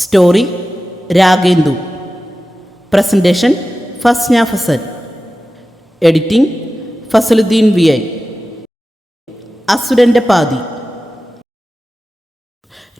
Story Ragendu. Presentation Fasna Fasal. Editing Fasaluddin V I. അസുരന്റെ പാതി.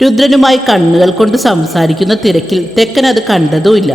രുദ്രനുമായി കണ്ണുകൾ കൊണ്ട് സംസാരിക്കുന്ന തിരക്കിൽ തെക്കൻ അത് കണ്ടതുമില്ല.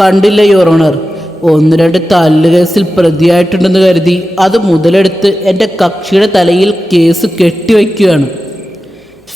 കണ്ടില്ല യോറോണർ ഒന്ന് രണ്ട് തല്ല് കേസിൽ പ്രതിയായിട്ടുണ്ടെന്ന് കരുതി അത് മുതലെടുത്ത് എന്റെ കക്ഷിയുടെ തലയിൽ കേസ് കെട്ടിവയ്ക്കുകയാണ്.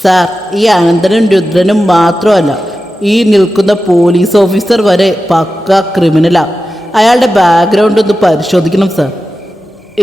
സാർ ഈ അനന്തനും രുദ്രനും മാത്രമല്ല ഈ നിൽക്കുന്ന പോലീസ് ഓഫീസർ വരെ പക്ക ക്രിമിനലാ. അയാളുടെ ബാക്ക്ഗ്രൗണ്ട് ഒന്ന് പരിശോധിക്കണം സാർ.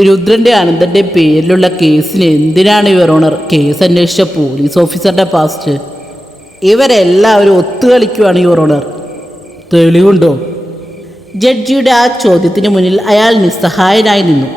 രുദ്രന്റെ അനന്തന്റെ പേരിലുള്ള കേസിന് എന്തിനാണ് ഇവർ ഓണർ കേസ് അന്വേഷിച്ച പോലീസ് ഓഫീസറുടെ പാസ്റ്റ് ഇവരെല്ലാവരും ഒത്തുകളിക്കുവാണ് യുവർ ഓണർ. തെളിവുണ്ടോ? ജഡ്ജിയുടെ ആ ചോദ്യത്തിന് മുന്നിൽ അയാൾ നിസ്സഹായനായി നിന്നു.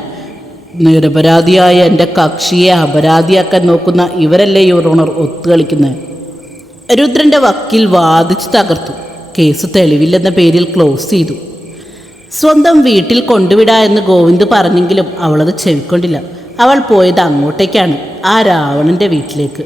നിരപരാധിയായ എന്റെ കക്ഷിയെ അപരാധിയാക്കാൻ നോക്കുന്ന ഇവരല്ലേ യുവർ ഓണർ ഒത്തുകളിക്കുന്നത്? രുദ്രന്റെ വക്കീൽ വാദിച്ച് തകർത്തു. കേസ് തെളിവില്ലെന്ന പേരിൽ ക്ലോസ് ചെയ്തു. സ്വന്തം വീട്ടിൽ കൊണ്ടുവിടാ എന്ന് ഗോവിന്ദ് പറഞ്ഞെങ്കിലും അവളത് ചെവിക്കൊണ്ടില്ല. അവൾ പോയത് അങ്ങോട്ടേക്കാണ് ആ രാവണന്റെ വീട്ടിലേക്ക്.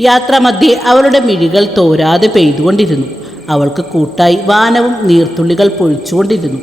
യാത്രാമധ്യേ അവളുടെ മിഴികൾ തോരാതെ പെയ്തുകൊണ്ടിരുന്നു. അവൾക്ക് കൂട്ടായി വാനവും നീർത്തുള്ളികൾ പൊഴിച്ചുകൊണ്ടിരുന്നു.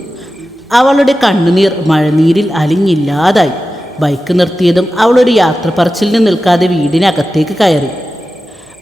അവളുടെ കണ്ണുനീർ മഴനീരിൽ അലിഞ്ഞില്ലാതായി. ബൈക്ക് നിർത്തിയതും അവളൊരു യാത്ര പറച്ചിലിന് നിൽക്കാതെ വീടിനകത്തേക്ക് കയറി.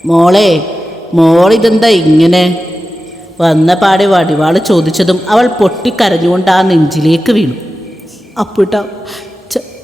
മോളെ മോളിതെന്താ ഇങ്ങനെ? വന്ന പാടെ വടിവാൾ ചോദിച്ചതും അവൾ പൊട്ടിക്കരഞ്ഞുകൊണ്ട് ആ നെഞ്ചിലേക്ക് വീണു. അപ്പിട്ട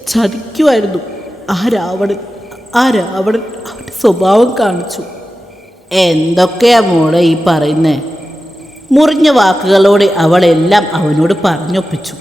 ചതിക്കുമായിരുന്നു ആ രാവണൻ ആ രാവണൻ അവന്റെ സ്വഭാവം കാണിച്ചു. എന്തൊക്കെയാ മോളെ ഈ പറയുന്നേ? മുറിഞ്ഞ വാക്കുകളോടെ അവളെല്ലാം അവനോട് പറഞ്ഞൊപ്പിച്ചു.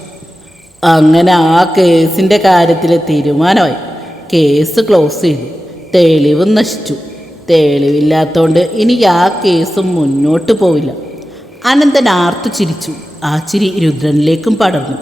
അങ്ങനെ ആ കേസിന്റെ കാര്യത്തിൽ തീരുമാനമായി. കേസ് ക്ലോസ് ചെയ്തു. തെളിവ് നശിച്ചു. തെളിവില്ലാത്തതുകൊണ്ട് ഇനി ആ കേസ് മുന്നോട്ട് പോവില്ല. അനന്തൻ ആർത്തു ചിരിച്ചു. ആ ചിരി രുദ്രനിലേക്കും പടർന്നു.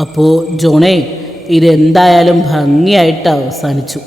അപ്പോൾ ജോണേ ഇതെന്തായാലും ഭംഗിയായിട്ട് അവസാനിച്ചു.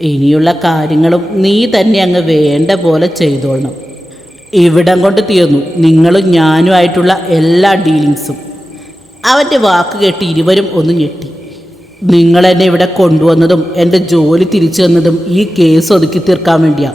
ഇനിയുള്ള കാര്യങ്ങളും നീ തന്നെ അങ്ങ് വേണ്ട പോലെ ചെയ്തോളണം. ഇവിടം കൊണ്ട് തീർന്നു. നിങ്ങളും ഞാനുമായിട്ടുള്ള എല്ലാ ഡീലിങ്സും. അവന്റെ വാക്ക് കേട്ട് ഇരുവരും ഒന്ന് ഞെട്ടി. നിങ്ങൾ എന്നെ ഇവിടെ കൊണ്ടുവന്നതും എന്റെ ജോലി തിരിച്ചു തന്നതും ഈ കേസ് ഒതുക്കി തീർക്കാൻ വേണ്ടിയാണ്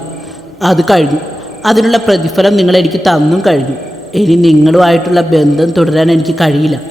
അത് കഴിഞ്ഞു. അതിനുള്ള പ്രതിഫലം നിങ്ങൾ എനിക്ക് തന്നും കഴിഞ്ഞു. ഇനി നിങ്ങളുമായിട്ടുള്ള ബന്ധം തുടരാൻ എനിക്ക് കഴിയില്ല.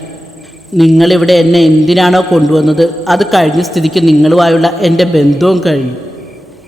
നിങ്ങളിവിടെ എന്നെ എന്തിനാണോ കൊണ്ടുവന്നത്? അത് കഴിഞ്ഞ സ്ഥിതിക്ക് നിങ്ങളുമായുള്ള എന്റെ ബന്ധവും കഴിഞ്ഞു.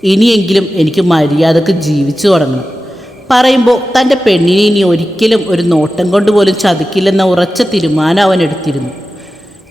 ഇനിയെങ്കിലും എനിക്ക് മര്യാദയ്ക്ക് ജീവിച്ചു തുടങ്ങണം. പറയുമ്പോൾ തന്റെ പെണ്ണിനെ ഇനി ഒരിക്കലും ഒരു നോട്ടം കൊണ്ട് പോലും ചതിക്കില്ലെന്ന ഉറച്ച തീരുമാനം അവൻ എടുത്തിരുന്നു.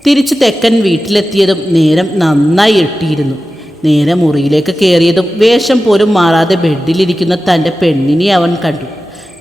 തിരിച്ചു തെക്കൻ വീട്ടിലെത്തിയതും നേരം നന്നായി എട്ടിയിരുന്നു. നേരെ മുറിയിലേക്ക് കയറിയതും വേഷം പോലും മാറാതെ ബെഡിലിരിക്കുന്ന തന്റെ പെണ്ണിനെ അവൻ കണ്ടു.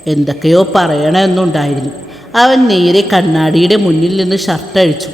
എന്തൊക്കെയോ പറയണമെന്നുണ്ടായിരുന്നു. അവൻ നേരെ കണ്ണാടിയുടെ മുന്നിൽ നിന്ന് ഷർട്ട് അഴിച്ചു.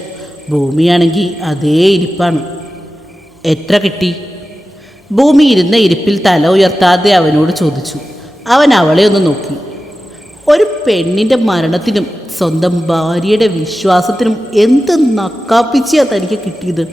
ഭൂമിയാണെങ്കിൽ അതേ ഇരിപ്പാണ്. എത്ര കിട്ടി? ഭൂമി ഇരുന്ന ഇരിപ്പിൽ തല ഉയർത്താതെ അവനോട് ചോദിച്ചു. അവൻ അവളെ ഒന്ന് നോക്കി. ഒരു പെണ്ണിന്റെ മരണത്തിനും സ്വന്തം ഭാര്യയുടെ വിശ്വാസത്തിനും എന്ത് നക്കാപ്പിച്ചാ തനിക്ക് കിട്ടിയത്?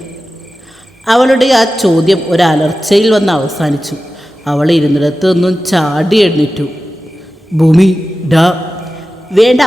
അവളുടെ ആ ചോദ്യം ഒരലർച്ചയിൽ വന്ന് അവസാനിച്ചു. അവൾ ഇരുന്നിടത്ത് നിന്നും ചാടി എഴുന്നേറ്റു. ഭൂമി ഡാ. വേണ്ട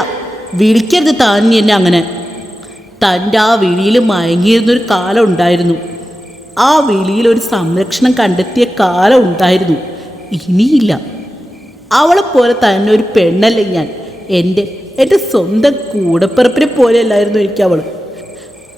വിളിക്കരുത് താൻ എന്നെ അങ്ങനെ. തന്റെ ആ വിളിയിൽ മയങ്ങിയിരുന്നൊരു കാലം ഉണ്ടായിരുന്നു. ആ വിളിയിൽ ഒരു സംരക്ഷണം കണ്ടെത്തിയ കാലം ഉണ്ടായിരുന്നു. ഇനിയില്ല. അവളെപ്പോലെ തന്നെ ഒരു പെണ്ണല്ലേ ഞാൻ. എന്റെ എന്റെ സ്വന്തം കൂടപ്പിറപ്പിനെ പോലെയല്ലായിരുന്നു എനിക്ക് അവൾ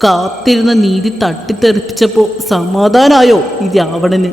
കാത്തിരുന്ന നീതി തട്ടിത്തെറിപ്പിച്ചപ്പോൾ സമാധാനമായോ ഈ രാവണന്?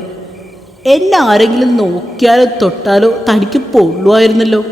എന്നെ ആരെങ്കിലും നോക്കിയാലോ തൊട്ടാലോ തനിക്ക് പൊള്ളുമായിരുന്നല്ലോ.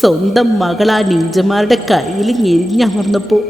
സ്വന്തം മകൾ ആ നീഞ്ചന്മാരുടെ കയ്യിൽ ഞെരിഞ്ഞമർന്നപ്പോൾ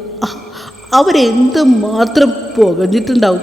അവരെന്ത് മാത്രം പുകഞ്ഞിട്ടുണ്ടാവും?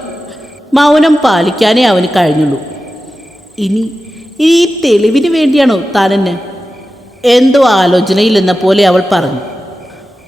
മൗനം പാലിക്കാനേ അവന് കഴിഞ്ഞുള്ളൂ. ഇനി ഈ തെളിവിന് വേണ്ടിയാണോ താനെന്നെ എന്തോ ആലോചനയില്ലെന്ന പോലെ അവൾ പറഞ്ഞു.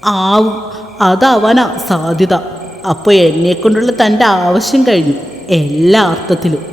ആവും അതാവാനാ സാധ്യത. അപ്പോൾ എന്നെക്കൊണ്ടുള്ള തന്റെ ആവശ്യം കഴിഞ്ഞു എല്ലാ അർത്ഥത്തിലും.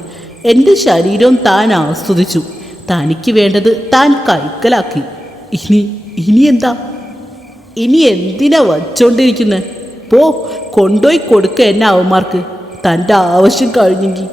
എന്റെ ശരീരവും താൻ ആസ്വദിച്ചു. തനിക്ക് വേണ്ടത് താൻ കൈക്കലാക്കി. ഇനി ഇനി എന്താ? ഇനി എന്തിനാ വച്ചോണ്ടിരിക്കുന്നത് പോ കൊണ്ടുപോയി കൊടുക്ക എന്നെ അവന്മാർക്ക്. തന്റെ ആവശ്യം കഴിഞ്ഞെങ്കിൽ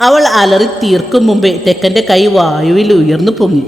അവൾ അലറി തീർക്കും മുമ്പേ തെക്കന്റെ കൈ വായുവിൽ ഉയർന്നു പൊങ്ങി.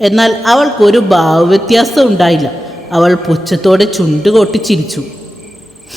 എന്നാൽ അവൾക്കൊരു ഭാവവ്യത്യാസം ഉണ്ടായില്ല. അവൾ പുച്ഛത്തോടെ ചുണ്ടുകൊട്ടി ചിരിച്ചു.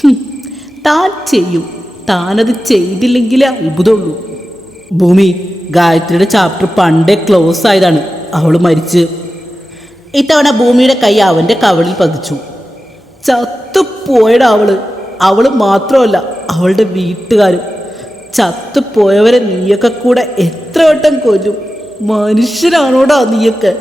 "ഹും, താൻ ചെയ്യും. താനത് ചെയ്തില്ലെങ്കിലേ അത്ഭുതമുള്ളൂ. ഭൂമി ഗായത്രിയുടെ ചാപ്റ്റർ പണ്ടേ ക്ലോസ് ആയതാണ്. അവൾ മരിച്ച്. ഇത്തവണ ഭൂമിയുടെ കൈ അവന്റെ കവളിൽ പതിച്ചു. ചത്തുപോയടാ അവൾ. അവൾ മാത്രമല്ല അവളുടെ വീട്ടുകാരും. ചത്തുപോയവരെ നീയൊക്കെ കൂടെ എത്ര വട്ടം കൊല്ലും? മനുഷ്യരാണോടാ നീയൊക്കെ?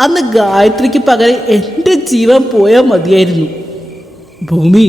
അന്ന് ഗായത്രിക്ക് പകരം എന്റെ ജീവൻ പോയാൽ മതിയായിരുന്നു. ഭൂമി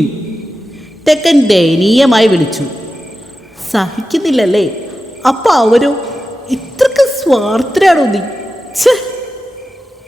തെക്കൻ ദയനീയമായി വിളിച്ചു. സഹിക്കുന്നില്ലല്ലേ? അപ്പൊ അവരോ ഇത്രക്ക് സ്വാർത്ഥരാണോ നീ?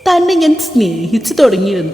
തന്നെ ഞാൻ സ്നേഹിച്ചു തുടങ്ങിയിരുന്നു.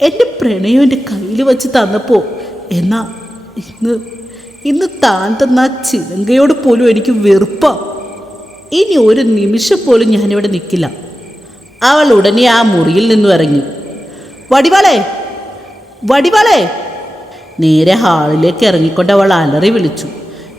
എന്റെ പ്രണയം എന്റെ കയ്യിൽ വച്ച് തന്നപ്പോൾ എന്നാ ഇന്ന് ഇന്ന് താൻ തന്ന ആ ചിലങ്കയോട് പോലും എനിക്ക് വെറുപ്പാ. ഇനി ഒരു നിമിഷം പോലും ഞാനിവിടെ നിൽക്കില്ല അവൾ ഉടനെ ആ മുറിയിൽ നിന്നും ഇറങ്ങി. വടിവാളേ വടിവാളേ. നേരെ ഹാളിലേക്ക് ഇറങ്ങിക്കൊണ്ട് അവൾ അലറി വിളിച്ചു.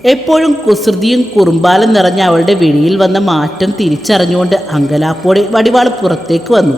എപ്പോഴും കുസൃതിയും കുറുമ്പാലും നിറഞ്ഞ അവളുടെ വിഴിയിൽ വന്ന മാറ്റം തിരിച്ചറിഞ്ഞുകൊണ്ട് അങ്കലാപ്പോടെ വടിവാൾ പുറത്തേക്ക് വന്നു.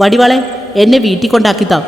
വടിവാളെ എന്നെ വീട്ടിൽ കൊണ്ടാക്കിത്താം.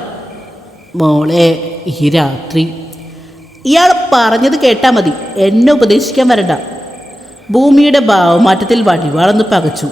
മോളെ ഈ രാത്രി ഇയാൾ പറഞ്ഞത് കേട്ടാൽ മതി. എന്നെ ഉപദേശിക്കാൻ വരണ്ട. ഭൂമിയുടെ ഭാവമാറ്റത്തിൽ വടിവാളെന്ന് പകച്ചു.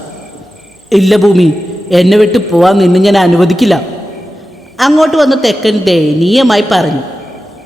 ഇല്ല ഭൂമി എന്നെ വിട്ടു പോവാൻ നിന്നെ ഞാൻ അനുവദിക്കില്ല. അങ്ങോട്ട് വന്ന തെക്കൻ ദയനീയമായി പറഞ്ഞു.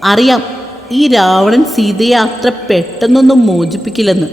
അറിയാം ഈ രാവണൻ സീതയെ അത്ര പെട്ടെന്നൊന്നും മോചിപ്പിക്കില്ലെന്ന്.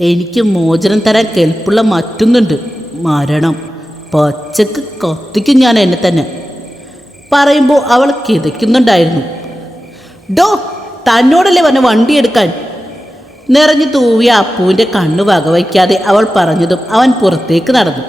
എനിക്ക് മോചനം തരാൻ കെൽപ്പുള്ള മറ്റൊന്നുണ്ട്. മരണം. പച്ചക്ക് കത്തിക്കും ഞാൻ എന്നെ തന്നെ. പറയുമ്പോൾ അവൾ കിതയ്ക്കുന്നുണ്ടായിരുന്നു. ഡോ തന്നോടല്ലേ പറഞ്ഞ വണ്ടി എടുക്കാൻ നിറഞ്ഞു തൂവിയ അപ്പുവിന്റെ കണ്ണു വകവയ്ക്കാതെ അവൾ പറഞ്ഞതും അവൻ പുറത്തേക്ക് നടന്നു.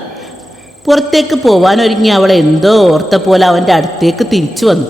പുറത്തേക്ക് പോവാനൊരുങ്ങി അവൾ എന്തോ ഓർത്ത പോലെ അവന്റെ അടുത്തേക്ക് തിരിച്ചു വന്നു.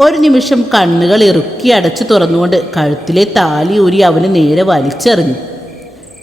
ഒരു നിമിഷം കണ്ണുകൾ ഇറുക്കി അടച്ചു തുറന്നുകൊണ്ട് കഴുത്തിലെ താലി ഊരി അവന് നേരെ വലിച്ചെറിഞ്ഞു.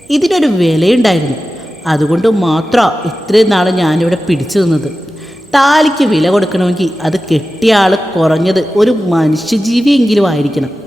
ഇതിനൊരു വിലയുണ്ടായിരുന്നു. അതുകൊണ്ട് മാത്രം ഇത്രയും നാൾ ഞാനിവിടെ പിടിച്ചു നിന്നത്. താലിക്ക് വില കൊടുക്കണമെങ്കിൽ അത് കെട്ടിയ ആൾ കുറഞ്ഞത് ഒരു മനുഷ്യജീവിയെങ്കിലും ആയിരിക്കണം.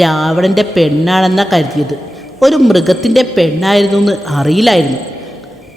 രാവണന്റെ പെണ്ണാണെന്ന കരുതിയത്. ഒരു മൃഗത്തിന്റെ പെണ്ണായിരുന്നു എന്ന് അറിയില്ലായിരുന്നു.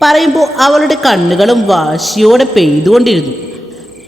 പറയുമ്പോൾ അവളുടെ കണ്ണുകളും വാശിയോടെ പെയ്തുകൊണ്ടിരുന്നു.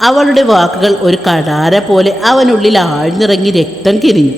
അവളുടെ വാക്കുകൾ ഒരു കടാര പോലെ അവനുള്ളിൽ ആഴ്ന്നിറങ്ങി രക്തം കിരിഞ്ഞു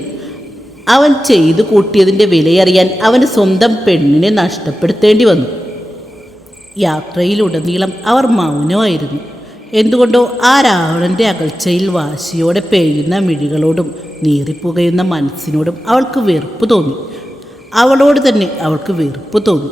അവൻ ചെയ്തു കൂട്ടിയതിന്റെ വിലയറിയാൻ അവന് സ്വന്തം പെണ്ണിനെ നഷ്ടപ്പെടുത്തേണ്ടി വന്നു. യാത്രയിലുടനീളം അവർ മൗനമായിരുന്നു. എന്തുകൊണ്ടോ ആ രാവണന്റെ അകൽച്ചയിൽ വാശിയോടെ പെയ്യുന്ന മിഴികളോടും നീറിപ്പുകയുന്ന മനസ്സിനോടും അവൾക്ക് വെറുപ്പ് തോന്നി. അവളോട് തന്നെ അവൾക്ക് വെറുപ്പ് തോന്നി.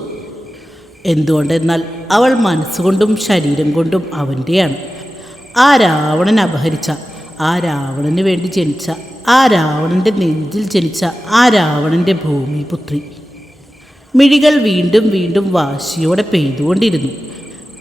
എന്തുകൊണ്ടെന്നാൽ അവൾ മനസ്സുകൊണ്ടും ശരീരം കൊണ്ടും അവന്റെയാണ് ആ രാവണൻ അപഹരിച്ച ആ രാവണന് വേണ്ടി ജനിച്ച ആ രാവണന്റെ നെഞ്ചിൽ ജനിച്ച ആ രാവണന്റെ ഭൂമിപുത്രി. മിഴികൾ വീണ്ടും വീണ്ടും വാശിയോടെ പെയ്തുകൊണ്ടിരുന്നു.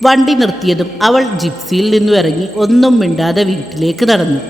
വണ്ടി നിർത്തിയതും അവൾ ജിപ്സിയിൽ നിന്നും ഇറങ്ങി ഒന്നും മിണ്ടാതെ വീട്ടിലേക്ക് നടന്നു.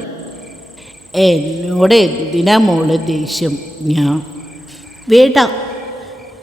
എന്നോട് എന്തിനാ മോളെ ദേഷ്യം? ഞാൻ വേണ്ട.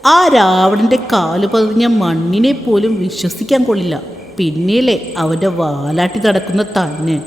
ആ രാവണന്റെ കാൽ പതിഞ്ഞ മണ്ണിനെ പോലും വിശ്വസിക്കാൻ കൊള്ളില്ല. പിന്നെയല്ലേ അവന്റെ വാലാട്ടി നടക്കുന്ന തന്നെ.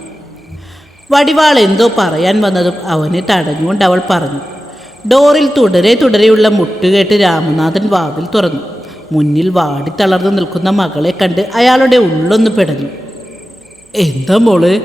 വടിവാൾ എന്തോ പറയാൻ വന്നതും അവനെ തടഞ്ഞുകൊണ്ട് അവൾ പറഞ്ഞു. ഡോറിൽ തുടരെ തുടരെയുള്ള മുട്ടുകേട്ട് രാമനാഥൻ വാതിൽ തുറന്നു. മുന്നിൽ വാടി തളർന്നു നിൽക്കുന്ന മകളെ കണ്ട് അയാളുടെ ഉള്ളൊന്ന് പെടഞ്ഞു. എന്താ മോൾ?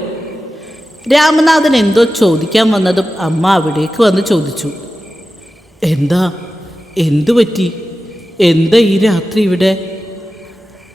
രാമനാഥൻ എന്തോ ചോദിക്കാൻ വന്നതും അമ്മ അവിടേക്ക് വന്ന് ചോദിച്ചു. എന്താ? എന്തു പറ്റി? എന്താ ഈ രാത്രി ഇവിടെ?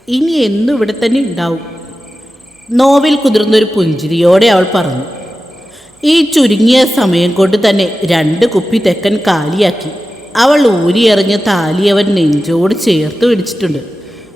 ഇനി എന്നും ഇവിടെ തന്നെ ഉണ്ടാവും. നോവിൽ കുതിർന്നൊരു പുഞ്ചിരിയോടെ അവൾ പറഞ്ഞു. ഈ ചുരുങ്ങിയ സമയം കൊണ്ട് തന്നെ രണ്ട് കുപ്പി തെക്കൻ കാലിയാക്കി. അവൾ ഊരിയെറിഞ്ഞ താലി അവൻ നെഞ്ചോട് ചേർത്ത് പിടിച്ചിട്ടുണ്ട്.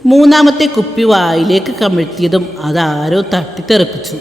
മൂന്നാമത്തെ കുപ്പി വായിലേക്ക് കമിഴ്ത്തിയതും അതാരോ തട്ടിത്തെറിപ്പിച്ചു.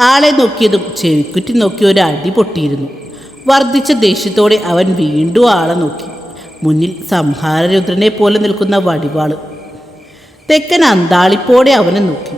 ആളെ നോക്കിയതും ചെവിക്കുറ്റി നോക്കി ഒരു അടി പൊട്ടിയിരുന്നു. വർദ്ധിച്ച ദേഷ്യത്തോടെ അവൻ വീണ്ടും ആളെ നോക്കി. മുന്നിൽ സംഹാരരുദ്രനെ പോലെ നിൽക്കുന്ന വടിവാൾ. തെക്കൻ അന്താളിപ്പോടെ അവനെ നോക്കി.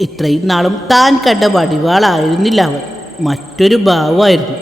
ഇത്രയും നാളും താൻ കണ്ട വടിവാളായിരുന്നില്ല അവൻ. മറ്റൊരു ഭാവമായിരുന്നു.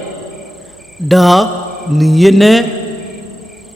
ഡാ നീ എന്നെ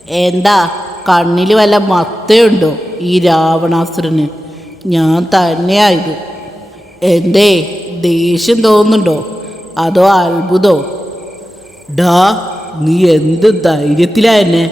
എന്താ? കണ്ണിൽ വല്ല മത്തയുണ്ടോ ഈ രാവണാസുരന്? ഞാൻ തന്നെയായത് എന്തേ ദേഷ്യം തോന്നുന്നുണ്ടോ? അതോ അത്ഭുതോ? ഡാ നീ എന്ത് ധൈര്യത്തിലാ എന്നെ?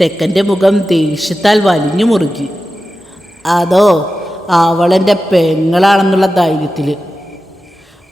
തെക്കന്റെ മുഖം ദേഷ്യത്താൽ വലിഞ്ഞു മുറുക്കി അതോ അവളെന്റെ പെങ്ങളാണെന്നുള്ള ധൈര്യത്തിൽ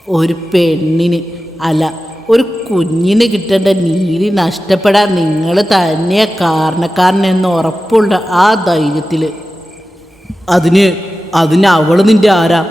ഒരു പെണ്ണിന് അല്ല ഒരു കുഞ്ഞിന് കിട്ടേണ്ട നീതി നഷ്ടപ്പെടാൻ നിങ്ങൾ തന്നെയാ കാരണക്കാരനെന്ന് ഉറപ്പുള്ള ആ ധൈര്യത്തിൽ അതിന് അതിന് അവൾ നിന്റെ ആരാ?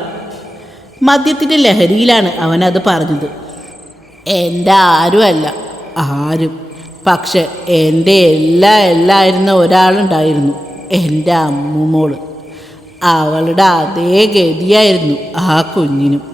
മദ്യത്തിന്റെ ലഹരിയിലാണ് അവനത് പറഞ്ഞത്. എന്റെ ആരുമല്ല. ആരും. പക്ഷെ എന്റെ എല്ലാ എല്ലായിരുന്ന ഒരാളുണ്ടായിരുന്നു. എന്റെ അമ്മുമോൾ. അവളുടെ അതേ ഗതിയായിരുന്നു ആ കുഞ്ഞിനും.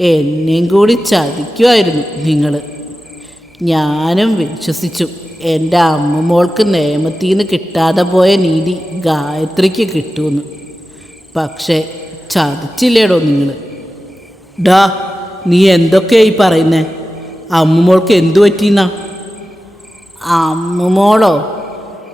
എന്നെയും കൂടി ചതിക്കുമായിരുന്നു നിങ്ങൾ ഞാനും വിശ്വസിച്ചു. എന്റെ അമ്മമോൾക്ക് നിയമത്തിൽ നിന്ന് കിട്ടാതെ പോയ നീതി ഗായത്രിക്ക് കിട്ടുമെന്ന് പക്ഷേ ചതിച്ചില്ലേടോ നിങ്ങൾ ഡാ നീ എന്തൊക്കെയായി പറയുന്നേ? അമ്മമോൾക്ക് എന്തു പറ്റിയെന്നാ അമ്മമോളോ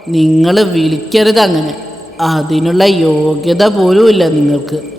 നിങ്ങൾ വിളിക്കരുത് അങ്ങനെ അതിനുള്ള യോഗ്യത പോലുമില്ല നിങ്ങൾക്ക്.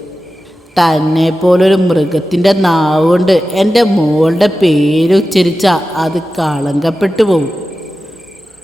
തന്നെ പോലൊരു മൃഗത്തിന്റെ നാവുകൊണ്ട് എന്റെ മോളുടെ പേര് ഉച്ചരിച്ച അത് കളങ്കപ്പെട്ടു പോവും.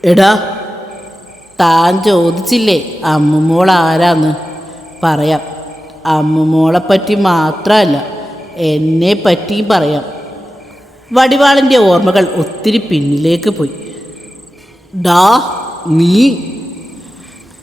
എടാ താൻ ചോദിച്ചില്ലേ അമ്മുമോൾ ആരാന്ന്? പറയാം. അമ്മുമോളെ പറ്റി മാത്രമല്ല എന്നെ പറ്റിയും പറയാം. വടിവാളിന്റെ ഓർമ്മകൾ ഒത്തിരി പിന്നിലേക്ക് പോയി. ഡാ നീ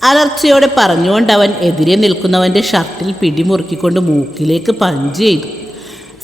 അലർച്ചയോടെ പറഞ്ഞുകൊണ്ട് അവൻ എതിരെ നിൽക്കുന്നവന്റെ ഷർട്ടിൽ പിടിമുറുക്കിക്കൊണ്ട് മൂക്കിലേക്ക് പഞ്ച് ചെയ്തു.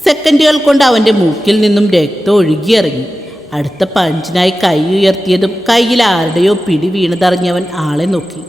സെക്കൻഡുകൾ കൊണ്ട് അവന്റെ മൂക്കിൽ നിന്നും രക്തം ഒഴുകിയിറങ്ങി. അടുത്ത പഞ്ചിനായി കൈ ഉയർത്തിയതും കയ്യിൽ ആരുടെയോ പിടി വീണതറിഞ്ഞവൻ ആളെ നോക്കി.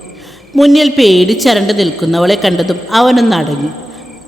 മുന്നിൽ പേടി ചരണ്ട് നിൽക്കുന്നവളെ കണ്ടതും അവനൊന്ന് അടങ്ങി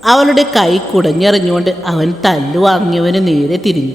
അവളുടെ കൈ കുടഞ്ഞെറിഞ്ഞുകൊണ്ട് അവൻ തല്ലു വാങ്ങിയവന് നേരെ തിരിഞ്ഞു.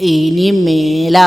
ഇനി മേല.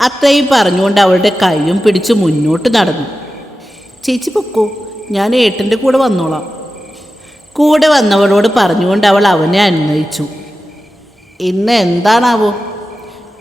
അത്രയും പറഞ്ഞുകൊണ്ട് അവളുടെ കൈയും പിടിച്ച് മുന്നോട്ട് നടന്നു. ചേച്ചി പൊക്കോ. ഞാൻ ഏട്ടന്റെ കൂടെ വന്നോളാം. കൂടെ വന്നവളോട് പറഞ്ഞുകൊണ്ട് അവൾ അവനെ അന്വയിച്ചു. ഇന്ന് എന്താണാവോ?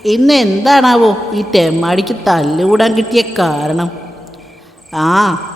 ഇന്ന് എന്താണാവോ ഈ തെമ്മാടിക്ക് തല്ലുകൂടാൻ കിട്ടിയ കാരണം? ആ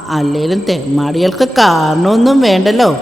അല്ലേലും തെമ്മാടികൾക്ക് കാരണമൊന്നും വേണ്ടല്ലോ.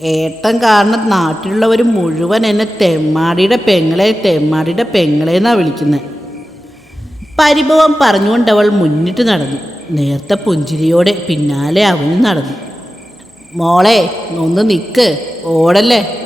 ഏട്ടൻ കാരണം നാട്ടിലുള്ളവർ മുഴുവൻ എന്നെ തെമ്മാടിയുടെ പെങ്ങളെ തെമ്മാടിയുടെ പെങ്ങളെ എന്നാണ് വിളിക്കുന്നത് പരിഭവം പറഞ്ഞുകൊണ്ട് അവൾ മുന്നിട്ട് നടന്നു. നേർത്ത പുഞ്ചിരിയോടെ പിന്നാലെ അവനും നടന്നു. മോളെ ഒന്ന് നിക്ക് ഓടല്ലേ?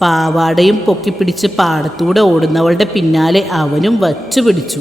പാവാടയും പൊക്കിപ്പിടിച്ച് പാടത്തൂടെ ഓടുന്നവളുടെ പിന്നാലെ അവനും വച്ചു പിടിച്ചു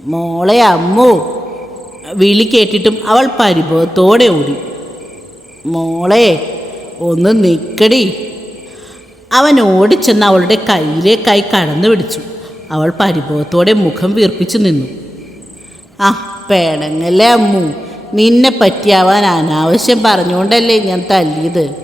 മോളെ അമ്മു വിളി കേട്ടിട്ടും അവൾ പരിഭവത്തോടെ ഓടി. മോളെ ഒന്ന് നിക്കടി. അവൻ ഓടിച്ചെന്ന് അവളുടെ കയ്യിലേക്കായി കടന്നു പിടിച്ചു അവൾ പരിഭവത്തോടെ മുഖം വീർപ്പിച്ചു നിന്നു. ആ പേടങ്ങല്ലേ അമ്മു നിന്നെ പറ്റിയാവാൻ അനാവശ്യം പറഞ്ഞുകൊണ്ടല്ലേ ഞാൻ തല്ലിയത്.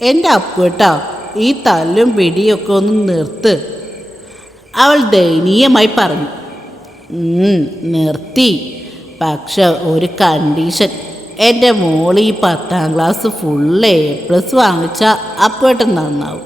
എന്റെ അപ്പുട്ടോ ഈ തല്ലും പിടിയൊക്കെ ഒന്ന് നിർത്ത്. അവൾ ദയനീയമായി പറഞ്ഞു. "ഉം, നിർത്തി. പക്ഷെ ഒരു കണ്ടീഷൻ. എന്റെ മോൾ ഈ പത്താം ക്ലാസ് ഫുള്ള് എ പ്ലസ് വാങ്ങിച്ചാൽ അപ്പുവേട്ടൻ നന്നാവും.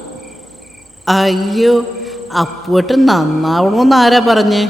അയ്യോ അപ്പുവേട്ടൻ നന്നാവണമെന്ന് ആരാ പറഞ്ഞേ?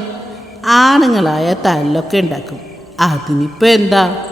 ആണുങ്ങളായ തല്ലൊക്കെ ഉണ്ടാക്കും. അതിനിപ്പോൾ എന്താ?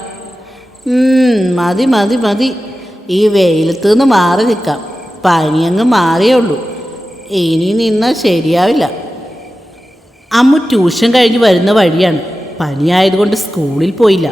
മതി മതി മതി. ഈ വെയിലത്ത് നിന്ന് മാറി നിൽക്കാം. പനിയങ്ങ് മാറിയേ ഉള്ളൂ. ഇനി നിന്നാൽ ശരിയാവില്ല. അമ്മു ട്യൂഷൻ കഴിഞ്ഞ് വരുന്ന വഴിയാണ്. പനിയായതുകൊണ്ട് സ്കൂളിൽ പോയില്ല.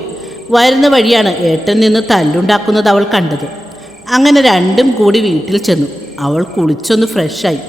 വരുന്ന വഴിയാണ് ഏട്ടൻ നിന്ന് തല്ലുണ്ടാക്കുന്നത് അവൾ കണ്ടത്. അങ്ങനെ രണ്ടും കൂടി വീട്ടിൽ ചെന്നു. അവൾ കുളിച്ചൊന്ന് ഫ്രഷായി.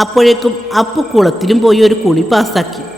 അപ്പോഴേക്കും അപ്പു കുളത്തിലും പോയി ഒരു കുളി പാസ്സാക്കി.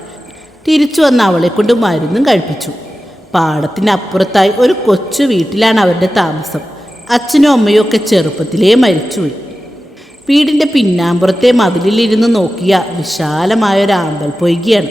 തിരിച്ചു വന്ന അവളെ കൊണ്ട് മരുന്നും കഴിപ്പിച്ചു. പാടത്തിനപ്പുറത്തായി ഒരു കൊച്ചു വീട്ടിലാണ് അവരുടെ താമസം. അച്ഛനും അമ്മയും ഒക്കെ ചെറുപ്പത്തിലേ മരിച്ചുപോയി. വീടിന്റെ പിന്നാമ്പുറത്തെ മതിലിലിരുന്ന് നോക്കിയ വിശാലമായ ഒരു ആമ്പൽ പൊയ്കയാണ്.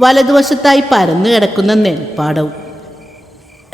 വലതുവശത്തായി പരന്നു കിടക്കുന്ന നെൽപ്പാടവും.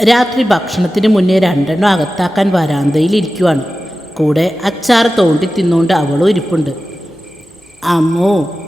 രാത്രി ഭക്ഷണത്തിന് മുന്നേ രണ്ടെണ്ണം അകത്താക്കാൻ വരാന്തയിൽ ഇരിക്കുവാണ്. കൂടെ അച്ചാർ തോണ്ടി തിന്നുകൊണ്ട് അവളും ഇരിപ്പുണ്ട്. അമ്മോ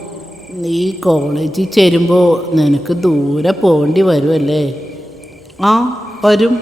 നീ കോളേജിൽ ചേരുമ്പോൾ നിനക്ക് ദൂരെ പോകേണ്ടി വരുമല്ലേ ആ വരും.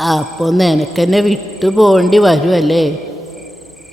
അപ്പോൾ നിനക്കെന്നെ വിട്ടു പോകേണ്ടി വരുമല്ലേ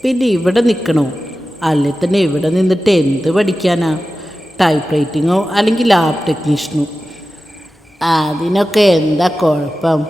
പിന്നെ ഇവിടെ നിൽക്കണോ അല്ലെ തന്നെ ഇവിടെ നിന്നിട്ട് എന്ത് പഠിക്കാനാ? ടൈപ്പ് റൈറ്റിങ്ങോ അല്ലെങ്കിൽ ലാബ് ടെക്നീഷ്യനോ അതിനൊക്കെ എന്താ കുഴപ്പം?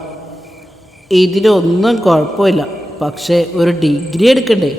ഇതിലൊന്നും കുഴപ്പമില്ല. പക്ഷേ ഒരു ഡിഗ്രി എടുക്കണ്ടേ?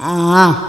ആ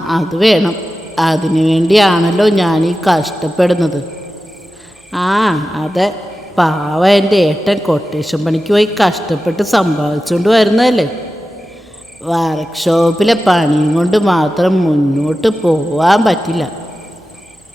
അത് വേണം. അതിനു വേണ്ടിയാണല്ലോ ഞാൻ ഈ കഷ്ടപ്പെടുന്നത്. ആ അതെ. പാവ എന്റെ ഏട്ടൻ കൊട്ടേഷൻ പണിക്ക് പോയി കഷ്ടപ്പെട്ട് സമ്പാദിച്ചുകൊണ്ട് വരുന്നതല്ലേ? വർക്ക്ഷോപ്പിലെ പണിയും കൊണ്ട് മാത്രം മുന്നോട്ട് പോവാൻ പറ്റില്ല.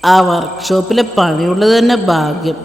ആ വർക്ക്ഷോപ്പിലെ പണിയുള്ളത് തന്നെ ഭാഗ്യം.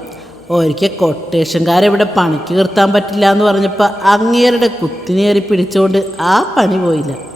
ഒരിക്കൽ കൊട്ടേഷൻകാരെ ഇവിടെ പണിക്ക് നിർത്താൻ പറ്റില്ല എന്ന് പറഞ്ഞപ്പോൾ അങ്ങേരുടെ കുത്തിനേറി പിടിച്ചുകൊണ്ട് ആ പണി പോയില്ല.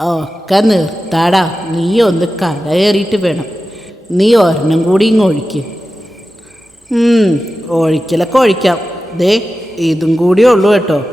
ഒക്കെ നിർത്താടാ. നീ ഒന്ന് കരയേറിയിട്ട് വേണം. നീ ഒരെണ്ണം കൂടി ഇങ്ങ് ഒഴിക്ക്. ഒഴിക്കലൊക്കെ ഒഴിക്കാം. ദേ ഇതും കൂടിയേ ഉള്ളൂ കേട്ടോ.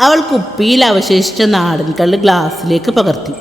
അവൾ കുപ്പിയിൽ അവശേഷിച്ച നാടൻ കള്ള് ഗ്ലാസ്സിലേക്ക് പകർത്തി.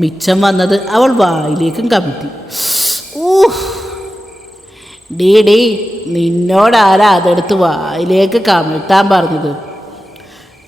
മിച്ചം വന്നത് അവൾ വായിലേക്കും കമിത്തി ഊഹ്. ഡീ ഡീ നിന്നോടാരാ അതെടുത്ത് വായിലേക്ക് കമിഴ്ത്താൻ പറഞ്ഞത്?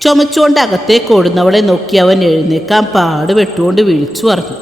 ചുമച്ചുകൊണ്ട് അകത്തേക്ക് ഓടുന്നവളെ നോക്കി അവൻ എഴുന്നേക്കാൻ പാട് വെട്ടുകൊണ്ട് വിളിച്ചു പറഞ്ഞു.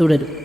തുടരും.